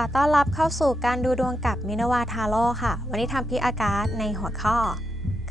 ค่ะ ต้อนรับเข้าสู่การดูดวงกับมินาวาทาโร่ค่ะ วันนี้ทำพิอากาดในหัวข้อ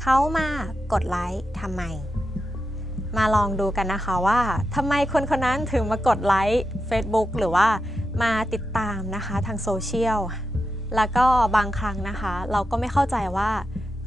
เขามากดไลค์ทำไม มาลองดูกันนะคะว่าทำไมคนคนนั้นถึงมากดไลค์ Facebook หรือว่ามาติดตามนะคะทางโซเชียล แล้วก็บางครั้งนะคะ เราก็ไม่เข้าใจว่า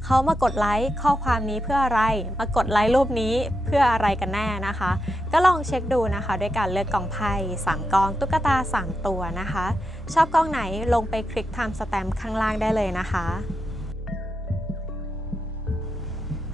เขามากดไลค์ข้อความนี้เพื่ออะไร มากดไลค์รูปนี้เพื่ออะไรกันแน่นะคะ ก็ลองเช็คดูนะคะ ด้วยการเลือกกองไพ่3กองตุ๊กตา 3 ตัวนะคะ ชอบกองไหนลงไปคลิก Time Stamp ข้างล่างได้เลยนะคะ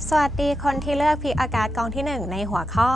สวัสดีคนที่เลือกพิกอากาศกองที่ 1 ในหัวข้อ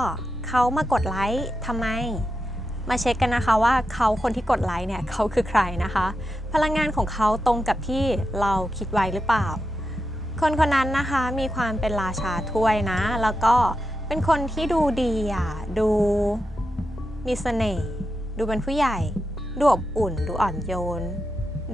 เขามากดไลค์ทำไมมาเช็คกันนะคะว่าเขาคนที่กดไลค์เนี่ยเขาคือใครนะคะ พลังงานของเขาตรงกับที่เราคิดไว้หรือเปล่า คนคนนั้นนะคะมีความเป็นราชาถ้วยนะ แล้วก็เป็นคนที่ดูดีอะดูมีเสน่ห์ดูเป็นผู้ใหญ่ ดูอบอุ่น ดูอ่อนโยน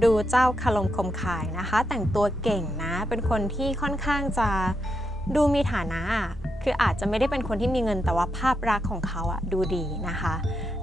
ดูเจ้าคารมคมขายนะคะ แต่งตัวเก่งนะ เป็นคนที่ค่อนข้างจะดูมีฐานะอะคืออาจจะไม่ได้เป็นคนที่มีเงินแต่ว่าภาพลักษณ์ของเขาอะดูดีนะคะ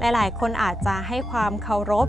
หลายๆ คนอาจจะให้ความเคารพ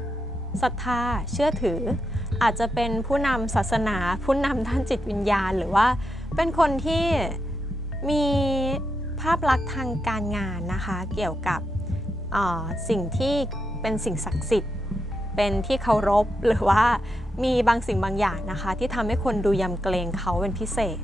ศรัทธาเชื่อถือ อาจจะเป็นผู้นำศาสนา ผู้นำด้านจิตวิญญาณ หรือว่าเป็นคนที่มีภาพลักษณ์ทางการงานนะคะ เกี่ยวกับสิ่งที่เป็นสิ่งศักดิ์สิทธิ์ เป็นที่เคารพหรือว่ามีบางสิ่งบางอย่างนะคะ ที่ทำให้คนดูยำเกรงเขาเป็นพิเศษ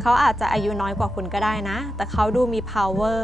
เขาอาจจะอายุน้อยกว่าคุณก็ได้นะ แต่เขาดูมี power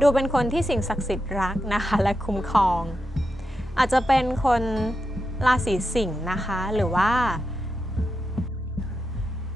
ดูเป็นคนที่สิ่งศักดิ์สิทธิ์รักนะคะ และคุ้มครอง อาจจะเป็นคน ราศีสิงห์นะคะหรือว่า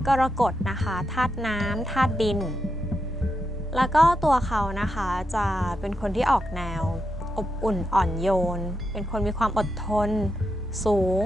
กรกฎนะคะธาตุน้ำธาตุดิน แล้วก็ตัวเขานะคะจะเป็นคนที่ออกแนว อบอุ่นอ่อนโยน เป็นคนมีความอดทน สูง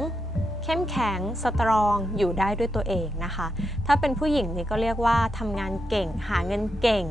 เข้มแข็งสตรองอยู่ได้ด้วยตัวเองนะคะ ถ้าเป็นผู้หญิงนี่ก็เรียกว่าทำงานเก่ง หาเงินเก่ง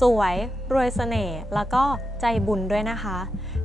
สวยรวยเสน่ห์แล้วก็ใจบุญด้วยนะคะ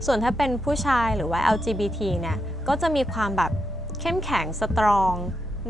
ส่วนถ้าเป็นผู้ชายหรือว่า LGBT เนี่ย ก็จะมีความแบบเข้มแข็งสตรอง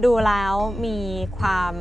ดูแล้วมีความ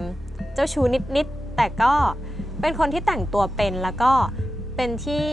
เจ้าชู้นิดๆ แต่ก็เป็นคนที่แต่งตัวเป็นแล้วก็เป็นที่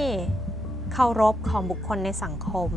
เคารพของบุคคลในสังคม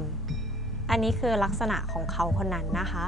อันนี้คือลักษณะของเขาคนนั้นนะคะ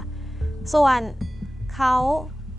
ส่วนเขา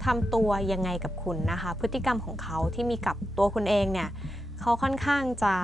ทำตัวยังไงกับคุณนะคะ พฤติกรรมของเขาที่มีกับตัวคุณเองเนี่ยเขาค่อนข้างจะ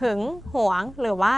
หึงหวงหรือว่า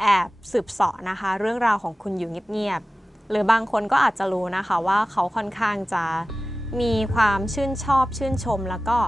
แอบสืบเสาะนะคะ เรื่องราวของคุณอยู่เงียบๆหรือบางคนก็อาจจะรู้นะคะว่าเขาค่อนข้างจะมีความชื่นชอบชื่นชม แล้วก็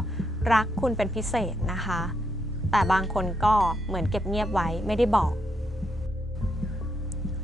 รักคุณเป็นพิเศษนะคะ แต่บางคนก็เหมือนเก็บเงียบไว้ไม่ได้บอก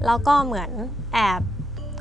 แล้วก็เหมือนแอบ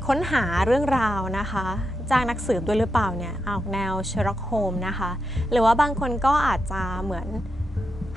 ค้นหาเรื่องราวนะคะจ้างนักสืบด้วยหรือเปล่าเนี่ยออกแนวเชอร์ล็อกโฮมนะคะ หรือว่าบางคนก็อาจจะเหมือน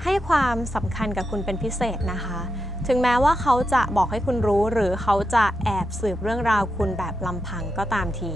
ให้ความสำคัญกับคุณเป็นพิเศษนะคะ ถึงแม้ว่าเขาจะบอกให้คุณรู้ หรือเขาจะแอบสืบเรื่องราวคุณแบบลำพังก็ตามที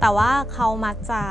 แต่ว่าเขามักจะ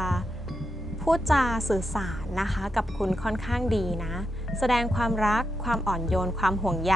พูดจาสื่อสารนะคะกับคุณค่อนข้างดีนะ แสดงความรักความอ่อนโยนความห่วงใย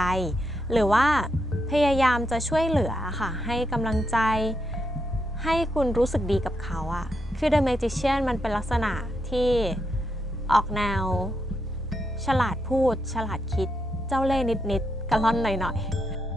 หรือว่าพยายามจะช่วยเหลือค่ะ ให้กำลังใจ ให้คุณรู้สึกดีกับเขาอะคือ The Magician มันเป็นลักษณะที่ออกแนว ฉลาดพูด ฉลาดคิดเจ้าเล่ห์นิดๆ กระล่อนหน่อย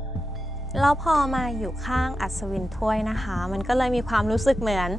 ๆแล้วพอมาอยู่ข้างอัศวินถ้วยนะคะ มันก็เลยมีความรู้สึกเหมือน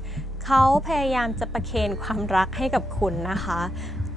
เขาพยายามจะประเคนความรักให้กับคุณนะคะ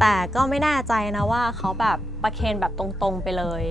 แต่ก็ไม่แน่ใจนะว่าเขาแบบประเคนแบบตรงๆไปเลย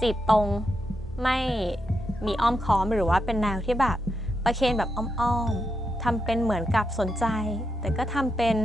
จีบตรงไม่มีอ้อมค้อมหรือว่าเป็นแนวที่แบบประเคนแบบอ้อมๆทำเป็นเหมือนกับสนใจ แต่ก็ทำเป็น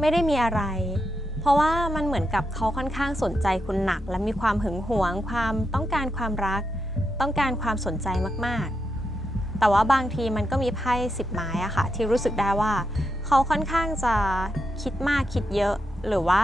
ไม่ได้มีอะไร เพราะว่ามันเหมือนกับเขาค่อนข้างสนใจคุณหนัก และมีความหึงหวง ความต้องการความรัก ต้องการความสนใจมากๆ แต่ว่าบางทีมันก็มีไพ่สิบไม้อะค่ะ ที่รู้สึกได้ว่า เขาค่อนข้างจะคิดมากคิดเยอะ หรือว่า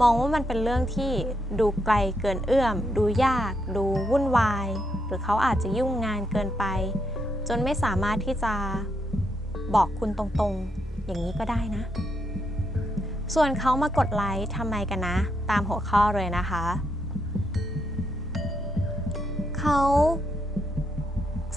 มองว่ามันเป็นเรื่องที่ดูไกลเกินเอื้อม ดูยาก ดูวุ่นวาย หรือเขาอาจจะยุ่งงานเกินไป จนไม่สามารถที่จะบอกคุณตรงๆ อย่างนี้ก็ได้นะ ส่วนเขามากดไลค์ทำไมกันนะ ตามหัวข้อเลยนะคะ เขา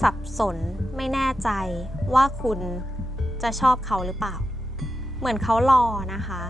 สับสนไม่แน่ใจว่าคุณจะชอบเขาหรือเปล่า เหมือนเขารอนะคะ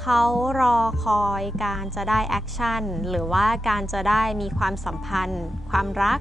เขารอคอยการจะได้แอคชั่นหรือว่าการจะได้มีความสัมพันธ์ ความรัก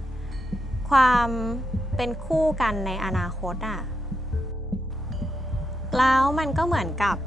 ความเป็นคู่กันในอนาคตอะ่ะ แล้วมันก็เหมือนกับ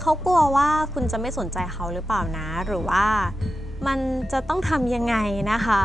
เขากลัวว่าคุณจะไม่สนใจเขาหรือเปล่านะ หรือว่ามันจะต้องทำยังไงนะคะ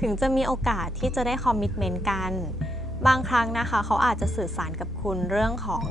ถึงจะมีโอกาสที่จะได้คอมมิชเมนต์กัน บางครั้งนะคะ เขาอาจจะสื่อสารกับคุณเรื่องของ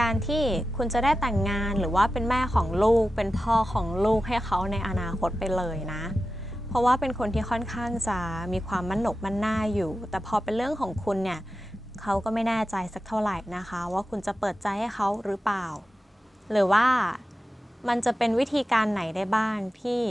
การที่คุณจะได้แต่งงานหรือว่าเป็นแม่ของลูก เป็นพ่อของลูกให้เขาในอนาคตไปเลยนะ เพราะว่าเป็นคนที่ค่อนข้างจะมีความมั่นหนกมั่นหน้าอยู่ แต่พอเป็นเรื่องของคุณเนี่ยเขาก็ไม่แน่ใจสักเท่าไหร่นะคะ ว่าคุณจะเปิดใจให้เขาหรือเปล่า หรือว่ามันจะเป็นวิธีการไหนได้บ้างที่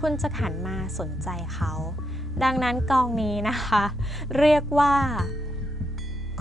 คุณจะหันมาสนใจเขา ดังนั้นกองนี้นะคะ เรียกว่า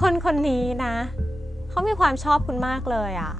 คนคนนี้นะ เขามีความชอบคุณมากเลยอะ่ะ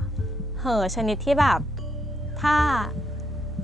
เหอชนิดที่แบบ ถ้า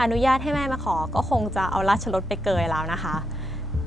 อนุญาตให้แม่มาขอ ก็คงจะเอาราชรถไปเกยแล้วนะคะ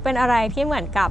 เป็นอะไรที่เหมือนกับ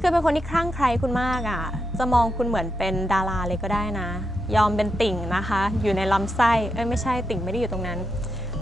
คือเป็นคนที่คลั่งใครคุณมากอะ่ะ จะมองคุณเหมือนเป็นดาราเลยก็ได้นะ ยอมเป็นติ่งนะคะ อยู่ในลำไส้เอ้ยไม่ใช่ติ่งไม่ได้อยู่ตรงนั้น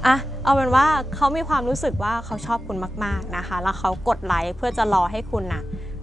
อะเอาเป็นว่าเขามีความรู้สึกว่าเขาชอบคุณมาก ๆนะคะ แล้วเขากดไลค์เพื่อจะรอให้คุณนะ่ะ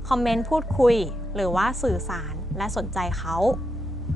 คอมเมนต์พูดคุยหรือว่าสื่อสารและสนใจเขา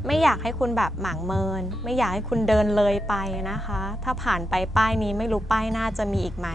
ไม่อยากให้คุณแบบหมางเมิน ไม่อยากให้คุณเดินเลยไปนะคะ ถ้าผ่านไปป้ายนี้ไม่รู้ป้ายหน้าจะมีอีกไหม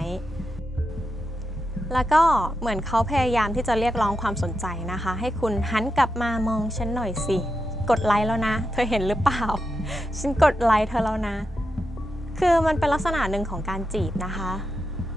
แล้วก็เหมือนเขาพยายามที่จะเรียกร้องความสนใจนะคะ ให้คุณหันกลับมามองฉันหน่อยสิ กดไลค์แล้วนะ เธอเห็นหรือเปล่า ฉันกดไลค์เธอแล้วนะ คือมันเป็นลักษณะหนึ่งของการจีบนะคะ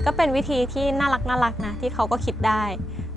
ก็เป็นวิธีที่น่ารักน่ารักนะ ที่เขาก็คิดได้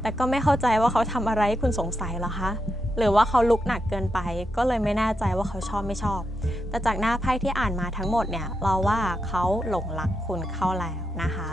แต่ก็ไม่เข้าใจว่าเขาทำอะไรให้คุณสงสัยหรอคะหรือว่าเขาลุกหนักเกินไป ก็เลยไม่แน่ใจว่าเขาชอบไม่ชอบ แต่จากหน้าไพ่ที่อ่านมาทั้งหมดเนี่ย เราว่าเขาหลงรักคุณเข้าแล้วนะคะ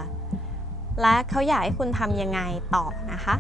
และเขาอยากให้คุณทำยังไงต่อนะคะ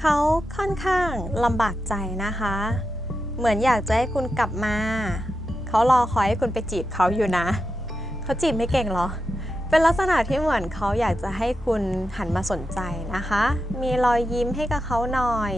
เขาค่อนข้างลำบากใจนะคะ เหมือนอยากจะให้คุณกลับมา เขารอคอยให้คุณไปจีบเขาอยู่นะ เขาจีบไม่เก่งหรอ เป็นลักษณะที่เหมือนเขาอยากจะให้คุณหันมาสนใจนะคะ มีรอยยิ้มให้กับเขาหน่อย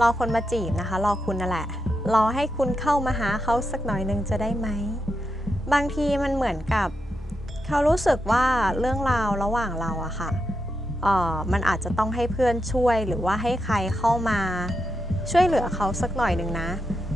รอคนมาจีบนะคะ รอคุณนั่นแหละ รอให้คุณเข้ามาหาเขาสักหน่อยหนึ่งจะได้ไหม บางทีมันเหมือนกับ เขารู้สึกว่าเรื่องราวระหว่างเราอะค่ะมันอาจจะต้องให้เพื่อนช่วยหรือว่าให้ใครเข้ามาช่วยเหลือเขาสักหน่อยหนึ่งนะ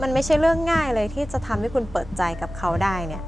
มันไม่ใช่เรื่องง่ายเลยที่จะทำให้คุณเปิดใจกับเขาได้เนี่ย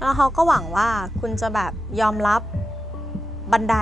แล้วเขาก็หวังว่าคุณจะแบบยอมรับบันได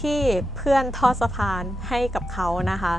ที่เพื่อนทอดสะพานให้กับเขานะคะ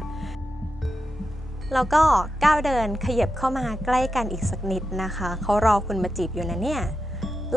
แล้วก็ก้าวเดินขยับเข้ามาใกล้กันอีกสักนิดนะคะ เขารอคุณมาจีบอยู่นะเนี่ย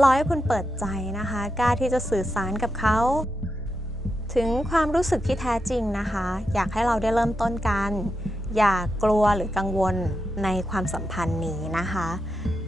รอให้คุณเปิดใจนะคะ กล้าที่จะสื่อสารกับเขา ถึงความรู้สึกที่แท้จริงนะคะ อยากให้เราได้เริ่มต้นกัน อย่ากลัวหรือกังวลในความสัมพันธ์นี้นะคะ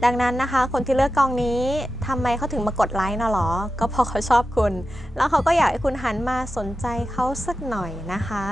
ดังนั้นนะคะ คนที่เลือกกองนี้ทำไมเขาถึงมากดไลค์นะหรอ ก็เพราะเขาชอบคุณ แล้วเขาก็อยากให้คุณหันมาสนใจเขาสักหน่อยนะคะ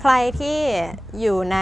ใครที่อยู่ใน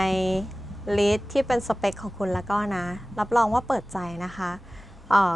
ลิสต์ที่เป็นสเปคของคุณแล้วก็นะ รับรองว่าเปิดใจนะคะ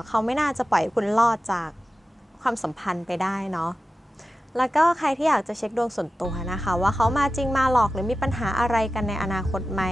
เขาไม่น่าจะปล่อยคุณรอดจากความสัมพันธ์ไปได้เนาะแล้วก็ใครที่อยากจะเช็คดวงส่วนตัวนะคะ ว่าเขามาจริงมาหลอกหรือมีปัญหาอะไรกันในอนาคตไหม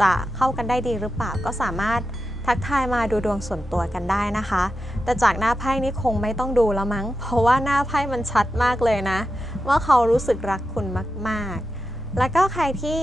จะเข้ากันได้ดีหรือเปล่าก็สามารถทักทายมาดูดวงส่วนตัวกันได้นะคะ แต่จากหน้าไพ่นี้คงไม่ต้องดูแล้วมั้ง เพราะว่าหน้าไพ่มันชัดมากเลยนะ ว่าเขารู้สึกรักคุณมากๆ แล้วก็ใครที่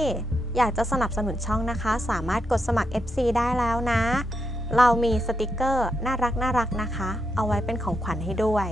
อยากจะสนับสนุนช่องนะคะ สามารถกดสมัคร FC ได้แล้วนะ เรามีสติกเกอร์น่ารักน่ารักนะคะ เอาไว้เป็นของขวัญให้ด้วย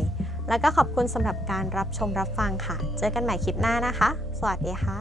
แล้วก็ขอบคุณสำหรับการรับชมรับฟังค่ะ เจอกันใหม่คลิปหน้านะคะ สวัสดีค่ะ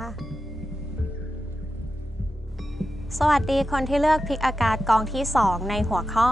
สวัสดีคนที่เลือกพิกอากาศกองที่ 2 ในหัวข้อ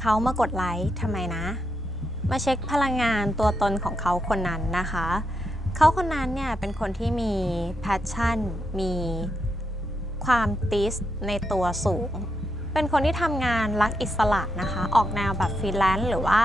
เขามากดไลค์ทำไมนะ มาเช็คพลังงานตัวตนของเขาคนนั้นนะคะ เขาคนนั้นเนี่ยเป็นคนที่มีแพชชั่น มีความติสในตัวสูง เป็นคนที่ทำงานรักอิสระนะคะ ออกแนวแบบฟรีแลนซ์หรือว่า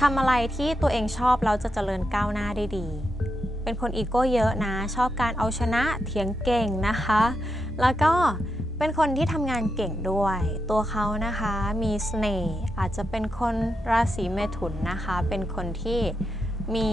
ทำอะไรที่ตัวเองชอบแล้วจะเจริญก้าวหน้าได้ดี เป็นคนอีโก้เยอะนะ ชอบการเอาชนะเถียงเก่งนะคะ แล้วก็เป็นคนที่ทำงานเก่งด้วย ตัวเขานะคะมีเสน่ห์อาจจะเป็นคนราศีเมถุนนะคะ เป็นคนที่มี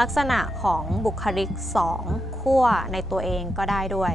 ลักษณะของบุคลิกสองขั้วในตัวเองก็ได้ด้วย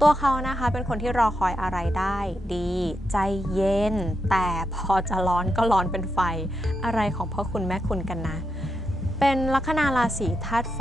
ตัวเขานะคะเป็นคนที่รอคอยอะไรได้ดี ใจเย็น แต่พอจะร้อนก็ร้อนเป็นไฟ อะไรของพ่อคุณแม่คุณกันนะ เป็นลัคนาราศีธาตุไฟ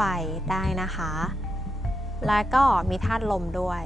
ได้นะคะ และก็มีธาตุลมด้วย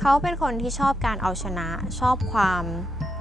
เขาเป็นคนที่ชอบการเอาชนะ ชอบความ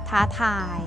ท้าทาย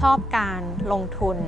ชอบการลงทุน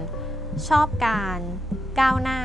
ชอบการก้าวหน้า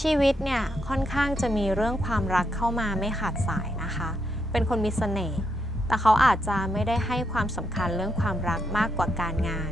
ชีวิตเนี่ยค่อนข้างจะมีเรื่องความรักเข้ามาไม่ขาดสาย นะคะ เป็นคนมีเสน่ห์แต่เขาอาจจะไม่ได้ให้ความสำคัญเรื่องความรักมากกว่าการงาน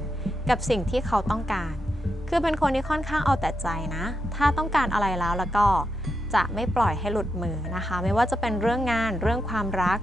กับสิ่งที่เขาต้องการ คือเป็นคนที่ค่อนข้างเอาแต่ใจนะ ถ้าต้องการอะไรแล้วแล้วก็จะไม่ปล่อยให้หลุดมือนะคะ ไม่ว่าจะเป็นเรื่องงานเรื่องความรัก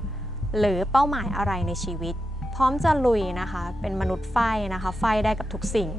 หรือเป้าหมายอะไรในชีวิต พร้อมจะลุยนะคะ เป็นมนุษย์ไฟนะคะ ไฟได้กับทุกสิ่ง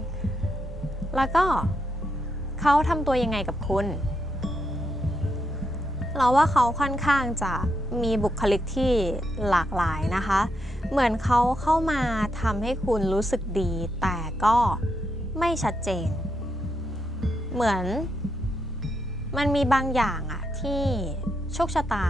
แล้วก็เขาทำตัวยังไงกับคุณ เราว่าเขาค่อนข้างจะมีบุคลิกที่หลากหลายนะคะ เหมือนเขาเข้ามาทำให้คุณรู้สึกดี แต่ก็ไม่ชัดเจน เหมือนมันมีบางอย่างอะที่โชคชะตา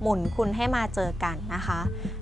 หมุนคุณให้มาเจอกันนะคะ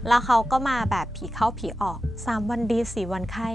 แล้วเขาก็มาแบบผีเข้าผีออก 3 วันดีสี่วันไข้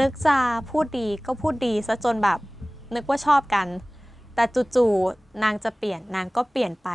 นึกจะพูดดีก็พูดดีซะจนแบบนึกว่าชอบกัน แต่จู่ๆ นางจะเปลี่ยนนางก็เปลี่ยนไป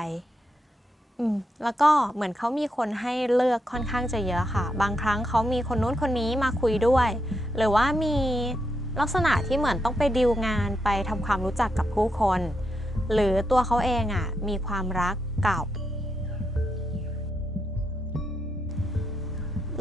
อืมแล้วก็เหมือนเขามีคนให้เลือกค่อนข้างจะเยอะค่ะ บางครั้งเขามีคนนู้นคนนี้มาคุยด้วย หรือว่ามีลักษณะที่เหมือนต้องไปดีลงานไปทำความรู้จักกับผู้คน หรือตัวเขาเองอะ่ะมีความรักเก่า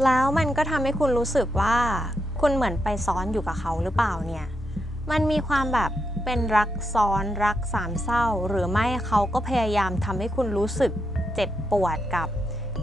แล้วมันก็ทำให้คุณรู้สึกว่า คุณเหมือนไปซ้อนอยู่กับเขาหรือเปล่าเนี่ย มันมีความแบบ เป็นรักซ้อนรักสามเศร้า หรือไม่เขาก็พยายามทำให้คุณรู้สึกเจ็บปวดกับ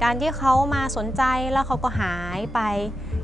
การที่เขามาสนใจแล้วเขาก็หายไป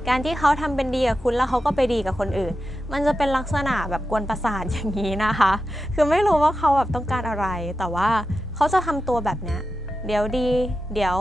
การที่เขาทำเป็นดีกับคุณแล้วเขาก็ไปดีกับคนอื่น มันจะเป็นลักษณะแบบกวนประสาทอย่างนี้นะคะ คือไม่รู้ว่าเขาแบบต้องการอะไร แต่ว่าเขาจะทำตัวแบบเนี้ยเดี๋ยวดี เดี๋ยว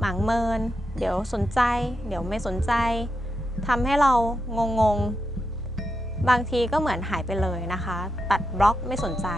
หมางเมิน เดี๋ยวสนใจ เดี๋ยวไม่สนใจทำให้เรางงๆ บางทีก็เหมือนหายไปเลยนะคะ ตัดบล็อกไม่สนใจ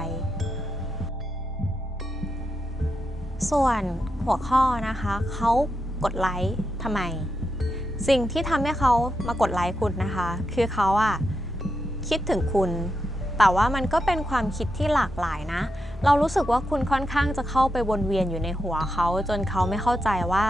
ส่วนหัวข้อนะคะเขากดไลค์ทำไม สิ่งที่ทำให้เขามากดไลค์คุณนะคะ คือเขาอะคิดถึงคุณ แต่ว่ามันก็เป็นความคิดที่หลากหลายนะ เรารู้สึกว่าคุณค่อนข้างจะเข้าไปวนเวียนอยู่ในหัวเขา จนเขาไม่เข้าใจว่า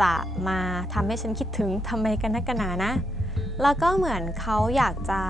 จะมาทำให้ฉันคิดถึงทำไมกันนักกันหนานะ แล้วก็เหมือนเขาอยากจะ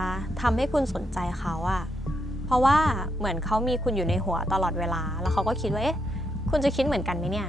ทำให้คุณสนใจเขาอะเพราะว่าเหมือนเขามีคุณอยู่ในหัวตลอดเวลา แล้วเขาก็คิดว่าเอ๊ะคุณจะคิดเหมือนกันไหมเนี่ย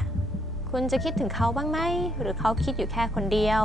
คุณจะคิดถึงเขาบ้างไหมหรือเขาคิดอยู่แค่คนเดียว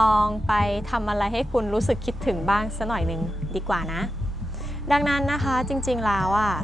ลองไปทำอะไรให้คุณรู้สึกคิดถึงบ้างสักหน่อยหนึ่งดีกว่านะ ดังนั้นนะคะจริงๆแล้วอะ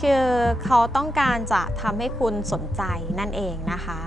คือเขาต้องการจะทำให้คุณสนใจนั่นเองนะคะ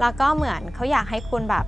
แล้วก็เหมือนเขาอยากให้คุณแบบ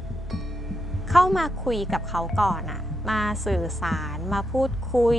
เข้ามาคุยกับเขาก่อนอะมาสื่อสารมาพูดคุย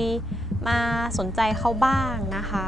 มาสนใจเขาบ้างนะคะ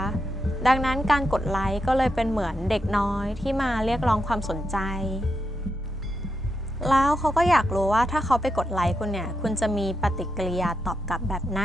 ดังนั้นการกดไลค์ก็เลยเป็นเหมือนเด็กน้อยที่มาเรียกร้องความสนใจ แล้วเขาก็อยากรู้ว่าถ้าเขาไปกดไลค์คุณเนี่ย คุณจะมีปฏิกิริยาตอบกลับแบบไหน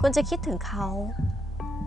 คุณจะคิดถึงเขา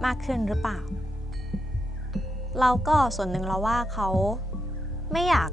มากขึ้นหรือเปล่า เราก็ส่วนหนึ่งเราว่าเขาไม่อยาก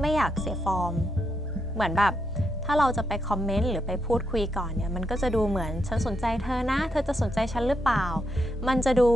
ไม่อยากเสียฟอร์ม เหมือนแบบ ถ้าเราจะไปคอมเมนต์หรือไปพูดคุยก่อนเนี่ยมันก็จะดูเหมือนฉันสนใจเธอนะ เธอจะสนใจฉันหรือเปล่า มันจะดู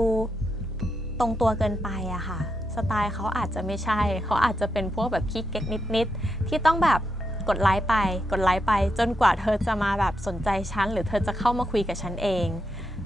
ตรงตัวเกินไปอะค่ะ สไตล์เขาอาจจะไม่ใช่ เขาอาจจะเป็นพวกแบบขี้เก๊กนิดๆที่ต้องแบบกดไลค์ไป กดไลค์ไป จนกว่าเธอจะมาแบบสนใจฉันหรือเธอจะเข้ามาคุยกับฉันเอง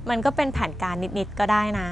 มันก็เป็นแผนการนิดๆก็ได้นะ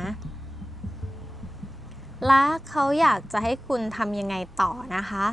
และเขาอยากจะให้คุณทำยังไงต่อนะคะ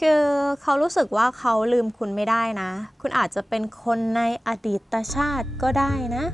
คือเขารู้สึกว่าเขาลืมคุณไม่ได้นะ คุณอาจจะเป็นคนในอดีตชาติก็ได้นะ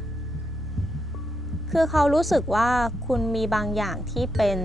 คือเขารู้สึกว่าคุณมีบางอย่างที่เป็น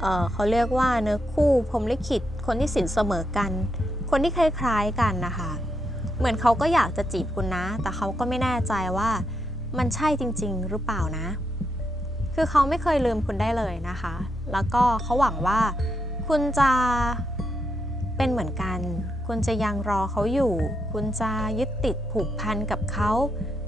เเขาเรียกว่าเนื้อคู่พรมลิขิต คนที่สินเสมอกัน คนที่คล้ายๆกันนะคะ เหมือนเขาก็อยากจะจีบคุณนะ แต่เขาก็ไม่แน่ใจว่ามันใช่จริง ๆ หรือเปล่านะ คือเขาไม่เคยลืมคุณได้เลยนะคะ แล้วก็เขาหวังว่าคุณจะ เป็นเหมือนกัน คุณจะยังรอเขาอยู่ คุณจะยึดติดผูกพันกับเขา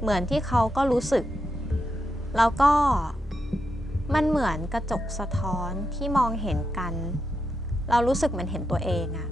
เหมือนที่เขาก็รู้สึก แล้วก็มันเหมือนกระจกสะท้อนที่มองเห็นกัน เรารู้สึกเหมือนเห็นตัวเองอะ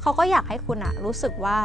เขาก็อยากให้คุณอะรู้สึกว่า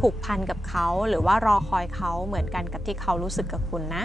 ผูกพันกับเขาหรือว่ารอคอยเขาเหมือนกันกับที่เขารู้สึกกับคุณนะ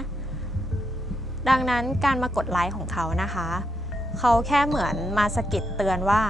ดังนั้นการมากดไลค์ของเขานะคะ เขาแค่เหมือนมาสกิดเตือนว่า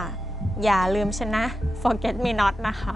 อย่าลืมฉันนะ forget me not นะคะ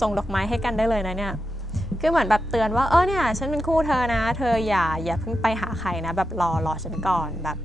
ส่งดอกไม้ให้กันได้เลยนะเนี่ยคือเหมือนแบบเตือนว่าเออเนี่ยฉันเป็นคู่เธอนะ เธออย่าอย่าเพิ่งไปหาใครนะ แบบรอรอฉันก่อนแบบ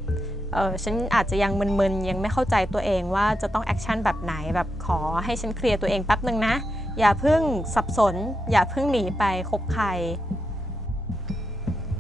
เออฉันอาจจะยังมึนๆยังไม่เข้าใจตัวเองว่าจะต้องแอคชั่นแบบไหนแบบขอให้ฉันเคลียร์ตัวเองแป๊บหนึ่งนะ อย่าเพิ่งสับสน อย่าเพิ่งหนีไปคบใคร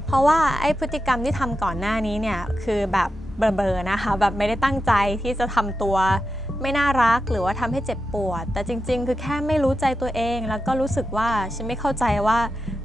เพราะว่าไอ้พฤติกรรมที่ทำก่อนหน้านี้เนี่ยคือแบบเบลอๆนะคะแบบไม่ได้ตั้งใจที่จะทำตัว ไม่น่ารักหรือว่าทำให้เจ็บปวด แต่จริง ๆ คือแค่ไม่รู้ใจตัวเอง แล้วก็รู้สึกว่าฉันไม่เข้าใจว่า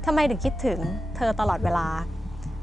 ทำไมถึงคิดถึงเธอตลอดเวลา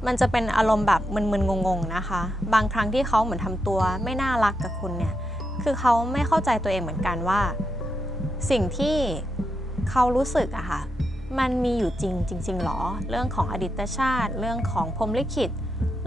มันจะเป็นอารมณ์แบบมึนๆงงๆนะคะ บางครั้งที่เขาเหมือนทำตัว ไม่น่ารักกับคุณเนี่ยคือเขาไม่เข้าใจตัวเองเหมือนกันว่า สิ่งที่เขารู้สึกอะค่ะมันมีอยู่จริงจริงๆหรอ เรื่องของอดีตชาติ เรื่องของพรมลิขิต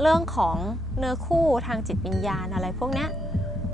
เรื่องของเนื้อคู่ทางจิตวิญญาณอะไรพวกเนี้ย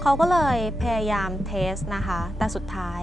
เขาก็เลยพยายามเทสนะคะ แต่สุดท้าย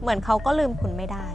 เหมือนเขาก็ลืมคุณไม่ได้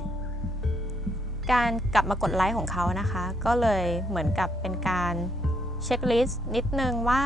การกลับมากดไลค์ของเขานะคะ ก็เลยเหมือนกับเป็นการเช็คลิสต์นิดนึงว่า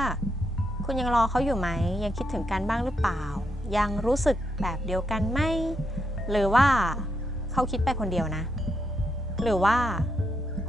คุณยังรอเขาอยู่ไหม ยังคิดถึงกันบ้างหรือเปล่า ยังรู้สึกแบบเดียวกันไหมหรือว่าเขาคิดไปคนเดียวนะ หรือว่า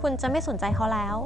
คุณจะไม่สนใจเขาแล้ว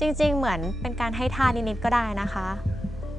จริงๆ เหมือนเป็นการให้ท่านิดๆก็ได้นะคะ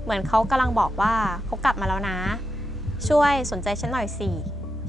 เหมือนเขากำลังบอกว่าเขากลับมาแล้วนะ ช่วยสนใจฉันหน่อยสิ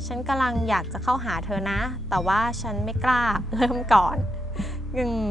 ฉันกำลังอยากจะเข้าหาเธอนะ แต่ว่าฉันไม่กล้าเริ่มก่อน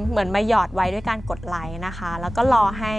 เหมือนมาหยอดไว้ด้วยการกดไลค์นะคะ แล้วก็รอให้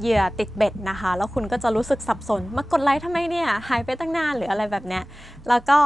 เหยื่อติดเบ็ดนะคะ แล้วคุณก็จะรู้สึกสับสน มากดไลค์ทำไมเนี่ยหายไปตั้งนานหรืออะไรแบบเนี้ยแล้วก็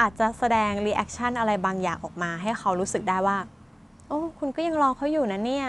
อาจจะแสดงรีแอคชั่นอะไรบางอย่างออกมา ให้เขารู้สึกได้ว่า โอ้ คุณก็ยังรอเขาอยู่นะเนี่ย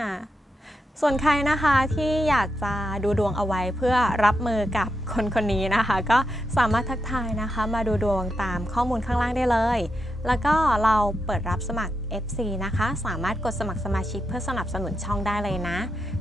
ส่วนใครนะคะที่อยากจะดูดวงเอาไว้เพื่อรับมือกับคนคนนี้นะคะ ก็สามารถทักทายนะคะ มาดูดวงตามข้อมูลข้างล่างได้เลย แล้วก็เราเปิดรับสมัคร FC นะคะ สามารถกดสมัครสมาชิกเพื่อสนับสนุนช่องได้เลยนะ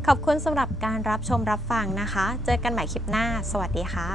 ขอบคุณสำหรับการรับชมรับฟังนะคะ เจอกันใหม่คลิปหน้า สวัสดีค่ะ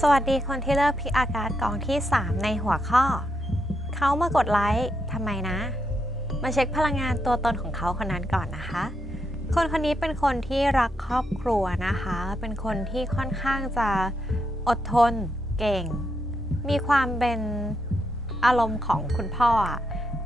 สวัสดีคนที่เลือกพิกอากาศกองที่ 3 ในหัวข้อ เขามากดไลค์ทำไมนะ มาเช็คพลังงานตัวตนของเขาคนนั้นก่อนนะคะ คนคนนี้เป็นคนที่รักครอบครัวนะคะ เป็นคนที่ค่อนข้างจะอดทนเก่ง มีความเป็นอารมณ์ของคุณพ่อ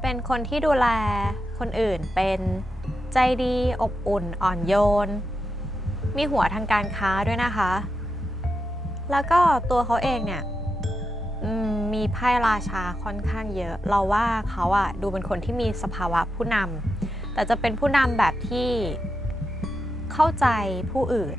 เป็นคนที่ดูแลคนอื่นเป็นใจดีอบอุ่นอ่อนโยน มีหัวทางการค้าด้วยนะคะ แล้วก็ตัวเขาเองเนี่ย อืมมีไพ่ราชาค่อนข้างเยอะ เราว่าเขาอะดูเป็นคนที่มีสภาวะผู้นำแต่จะเป็นผู้นำแบบที่เข้าใจผู้อื่น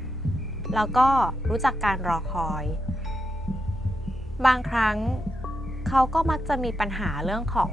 แล้วก็รู้จักการรอคอย บางครั้งเขาก็มักจะมีปัญหาเรื่องของ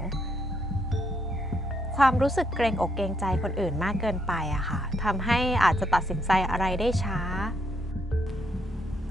ความรู้สึกเกรงอกเกรงใจคนอื่นมากเกินไปอะค่ะทำให้อาจจะตัดสินใจอะไรได้ช้า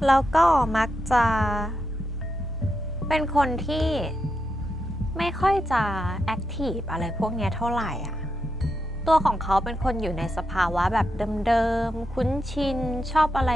แล้วก็มักจะ เป็นคนที่ไม่ค่อยจะแอคทีฟอะไรพวกเนี้ยเท่าไหร่อะ ตัวของเขาเป็นคนอยู่ในสภาวะแบบเดิมๆ คุ้นชิน ชอบอะไร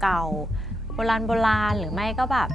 เก่าๆ โบราณโบราณหรือไม่ก็แบบ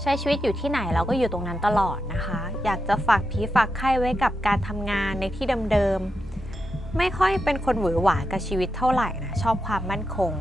ใช้ชีวิตอยู่ที่ไหนเราก็อยู่ตรงนั้นตลอดนะคะ อยากจะฝากผีฝากไข้ไว้กับการทำงานในที่เดิมๆ ไม่ค่อยเป็นคนหวือหวากับชีวิตเท่าไหร่นะ ชอบความมั่นคง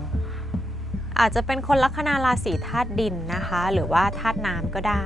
อาจจะเป็นคนลัคนาราศีธาตุดินนะคะ หรือว่าธาตุน้ำก็ได้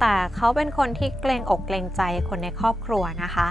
แต่เขาเป็นคนที่เกรงอกเกรงใจคนในครอบครัวนะคะ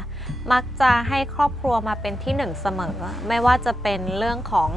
มักจะให้ครอบครัวมาเป็นที่หนึ่งเสมอ ไม่ว่าจะเป็นเรื่องของ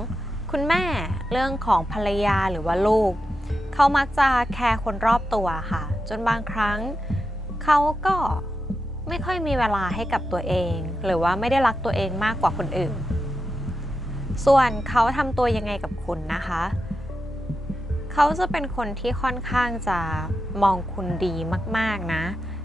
คุณแม่ เรื่องของภรรยาหรือว่าลูก เขามักจะแคร์คนรอบตัวค่ะ จนบางครั้งเขาก็ไม่ค่อยมีเวลาให้กับตัวเอง หรือว่าไม่ได้รักตัวเองมากกว่าคนอื่น ส่วนเขาทำตัวยังไงกับคุณนะคะ เขาจะเป็นคนที่ค่อนข้างจะมองคุณดีมากๆนะ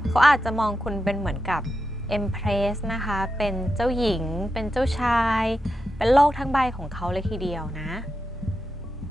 เขาอาจจะมองคุณเป็นเหมือนกับ Empress นะคะ เป็นเจ้าหญิง เป็นเจ้าชาย เป็นโลกทั้งใบของเขาเลยทีเดียวนะ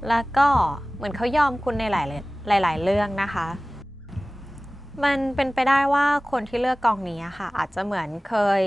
แล้วก็เหมือนเขายอมคุณในหลายหลาย ๆ เรื่องนะคะ มันเป็นไปได้ว่าคนที่เลือกกองนี้ค่ะ อาจจะเหมือนเคย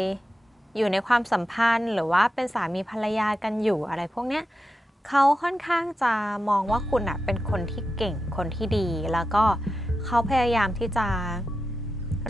อยู่ในความสัมพันธ์ หรือว่าเป็นสามีภรรยากันอยู่อะไรพวกเนี้ย เขาค่อนข้างจะมองว่าคุณอะเป็นคนที่เก่งคนที่ดี แล้วก็เขาพยายามที่จะ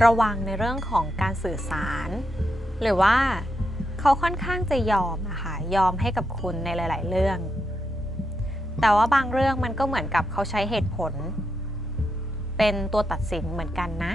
ระวังในเรื่องของการสื่อสาร หรือว่าเขาค่อนข้างจะยอมอะค่ะยอมให้กับคุณในหลาย ๆ เรื่อง แต่ว่าบางเรื่องมันก็เหมือนกับเขาใช้เหตุผล เป็นตัวตัดสินเหมือนกันนะ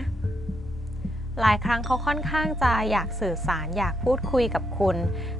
หลายครั้งเขาค่อนข้างจะอยากสื่อสารอยากพูดคุยกับคุณ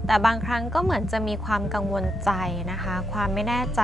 แต่บางครั้งก็เหมือนจะมีความกังวลใจนะคะ ความไม่แน่ใจ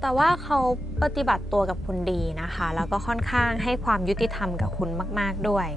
แต่ว่าเขาปฏิบัติตัวกับคุณดีนะคะ แล้วก็ค่อนข้างให้ความยุติธรรมกับคุณมาก ๆด้วย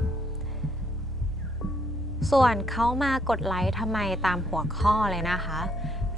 ส่วนเขามากดไลค์ทำไมตามหัวข้อเลยนะคะ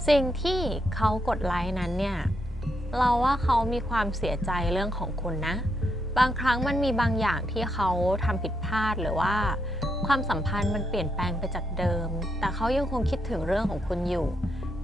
สิ่งที่เขากดไลค์นั้นเนี่ยเราว่าเขามีความเสียใจเรื่องของคุณนะ บางครั้งมันมีบางอย่างที่เขาทำผิดพลาดหรือว่า ความสัมพันธ์มันเปลี่ยนแปลงไปจากเดิม แต่เขายังคงคิดถึงเรื่องของคุณอยู่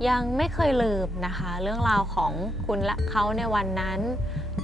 ยังไม่เคยลืมนะคะ เรื่องราวของคุณและเขาในวันนั้น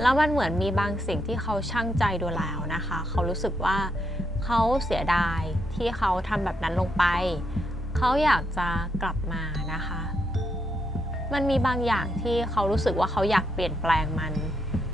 แล้วมันเหมือนมีบางสิ่งที่เขาช่างใจดูแล้วนะคะ เขารู้สึกว่าเขาเสียดายที่เขาทำแบบนั้นลงไป เขาอยากจะกลับมานะคะ มันมีบางอย่างที่เขารู้สึกว่าเขาอยากเปลี่ยนแปลงมัน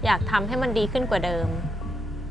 อยากทำให้มันดีขึ้นกว่าเดิม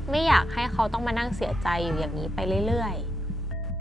ไม่อยากให้เขาต้องมานั่งเสียใจอยู่อย่างนี้ไปเรื่อย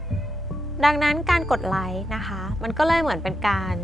ๆ ดังนั้นการกดไลค์นะคะ มันก็เลยเหมือนเป็นการ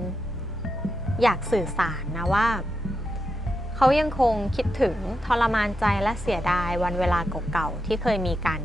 อยากสื่อสารนะว่า เขายังคงคิดถึงทรมานใจและเสียดายวันเวลาเก่าๆที่เคยมีกัน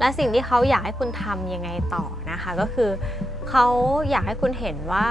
และสิ่งที่เขาอยากให้คุณทำยังไงต่อนะคะ ก็คือ เขาอยากให้คุณเห็นว่า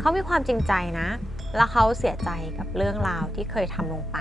เขามีความจริงใจนะ และเขาเสียใจกับเรื่องราวที่เคยทำลงไป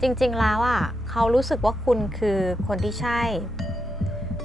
จริงๆแล้วอะเขารู้สึกว่าคุณคือคนที่ใช่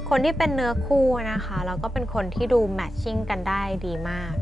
คนที่เป็นเนื้อคู่นะคะแล้วก็เป็นคนที่ดูแมทชิ่งกันได้ดีมาก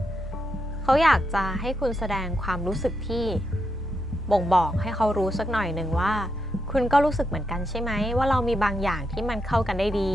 เขาอยากจะให้คุณแสดงความรู้สึกที่บ่งบอกให้เขารู้สักหน่อยหนึ่งว่า คุณก็รู้สึกเหมือนกันใช่ไหมว่าเรามีบางอย่างที่มันเข้ากันได้ดี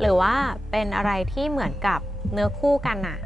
หรือว่าเป็นอะไรที่เหมือนกับเนื้อคู่กันน่ะ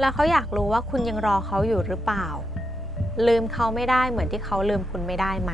แล้วเขาอยากรู้ว่าคุณยังรอเขาอยู่หรือเปล่า ลืมเขาไม่ได้เหมือนที่เขาลืมคุณไม่ได้ไหม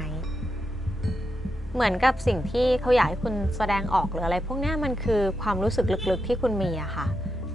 เหมือนกับสิ่งที่เขาอยากให้คุณแสดงออกหรืออะไร พวกนี้มันคือความรู้สึกลึกๆที่คุณมีอะค่ะ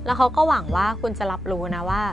แล้วเขาก็หวังว่าคุณจะรับรู้นะว่า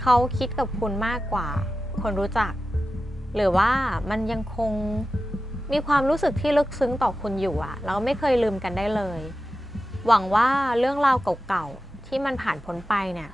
เขาคิดกับคุณมากกว่า คนรู้จัก หรือว่ามันยังคงมีความรู้สึกที่ลึกซึ้งต่อคุณอยู่อะแล้วไม่เคยลืมกันได้เลย หวังว่าเรื่องราวเก่าๆที่มันผ่านพ้นไปเนี่ย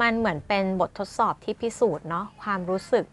มันเหมือนเป็นบททดสอบที่พิสูจน์เนาะความรู้สึก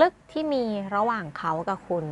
ลึกๆที่มีระหว่างเขากับคุณ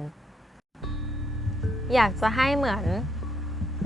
อยากจะให้เหมือน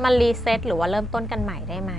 มันรีเซ็ตหรือว่าเริ่มต้นกันใหม่ได้ไหม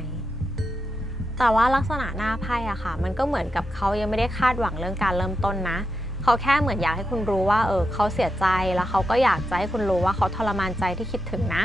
แต่ว่าลักษณะหน้าไพ่อะค่ะ มันก็เหมือนกับเขายังไม่ได้คาดหวังเรื่องการเริ่มต้นนะ เขาแค่เหมือนอยากให้คุณรู้ว่าเออเขาเสียใจแล้วเขาก็อยากจะให้คุณรู้ว่าเขาทรมานใจที่คิดถึงนะ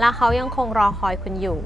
แล้วเขายังคงรอคอยคุณอยู่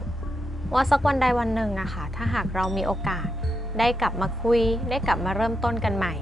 ว่าสักวันใดวันหนึ่งอะค่ะ ถ้าหากเรามีโอกาส ได้กลับมาคุย ได้กลับมาเริ่มต้นกันใหม่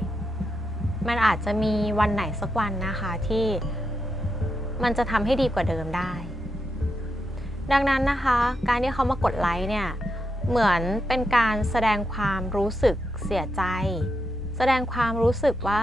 มันอาจจะมีวันไหนสักวันนะคะที่มันจะทำให้ดีกว่าเดิมได้ ดังนั้นนะคะ การที่เขามากดไลค์เนี่ยเหมือนเป็นการแสดงความรู้สึกเสียใจ แสดงความรู้สึกว่า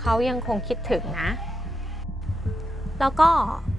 เขายังคงคิดถึงนะ แล้วก็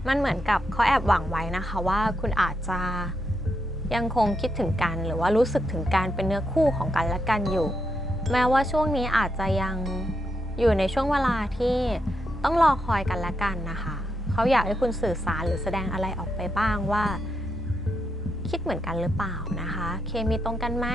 มันเหมือนกับเขาแอบหวังไว้นะคะว่าคุณอาจจะ ยังคงคิดถึงกัน หรือว่ารู้สึกถึงการเป็นเนื้อคู่ของกันและกันอยู่ แม้ว่าช่วงนี้อาจจะยังอยู่ในช่วงเวลาที่ต้องรอคอยกันและกันนะคะ เขาอยากให้คุณสื่อสารหรือแสดงอะไรออกไปบ้างว่า คิดเหมือนกันหรือเปล่านะคะ เคมีตรงกันไหม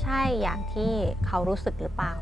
ใช่อย่างที่เขารู้สึกหรือเปล่า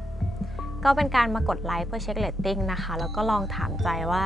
ก็เป็นการมากดไลค์เพื่อเช็คเลตติ้งนะคะ แล้วก็ลองถามใจว่า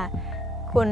คุณ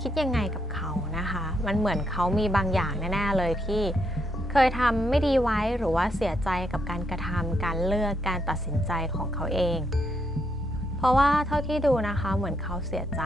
คิดยังไงกับเขานะคะ มันเหมือนเขามีบางอย่างแน่ๆเลยที่ ยทำไม่ดีไว้หรือว่าเสียใจกับการกระทำการเลือกการตัดสินใจของเขาเอง เพราะว่าเท่าที่ดูนะคะเหมือนเขาเสียใจ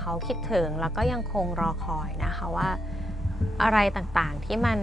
เขาคิดถึงแล้วก็ยังคงรอคอยนะคะว่า อะไรต่างๆที่มัน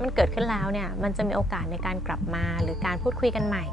มันเกิดขึ้นแล้วเนี่ยมันจะมีโอกาสในการกลับมาหรือการพูดคุยกันใหม่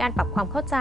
การปรับความเข้าใจ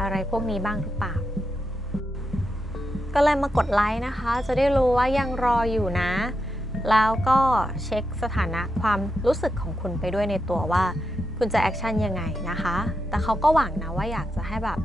อะไรพวกนี้บ้างหรือเปล่าก็เลยมากดไลค์นะคะ จะได้รู้ว่ายังรออยู่นะ แล้วก็เช็คสถานะความรู้สึกของคุณไปด้วยในตัวว่า คุณจะแอคชั่นยังไงนะคะ แต่เขาก็หวังนะว่าอยากจะให้แบบ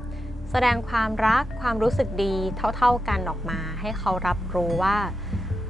แสดงความรักความรู้สึกดีเท่า ๆกันออกมา ให้เขารับรู้ว่า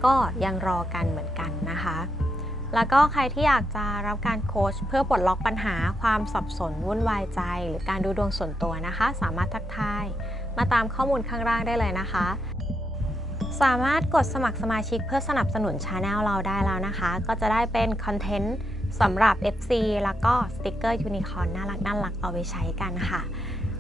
ก็ยังรอกันเหมือนกันนะคะ แล้วก็ใครที่อยากจะรับการโค้ชเพื่อปลดล็อกปัญหาความสับสนวุ่นวายใจ หรือการดูดวงส่วนตัวนะคะ สามารถทักทายมาตามข้อมูลข้างล่างได้เลยนะคะ สามารถกดสมัครสมาชิกเพื่อสนับสนุนชาแนลเราได้แล้วนะคะ ก็จะได้เป็นคอนเทนต์สำหรับ FC แล้วก็สติกเกอร์ยูนิคอร์นน่ารักน่ารักเอาไปใช้กันค่ะ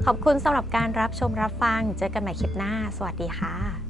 ขอบคุณสำหรับการรับชมรับฟัง เจอกันใหม่คลิปหน้า สวัสดีค่ะ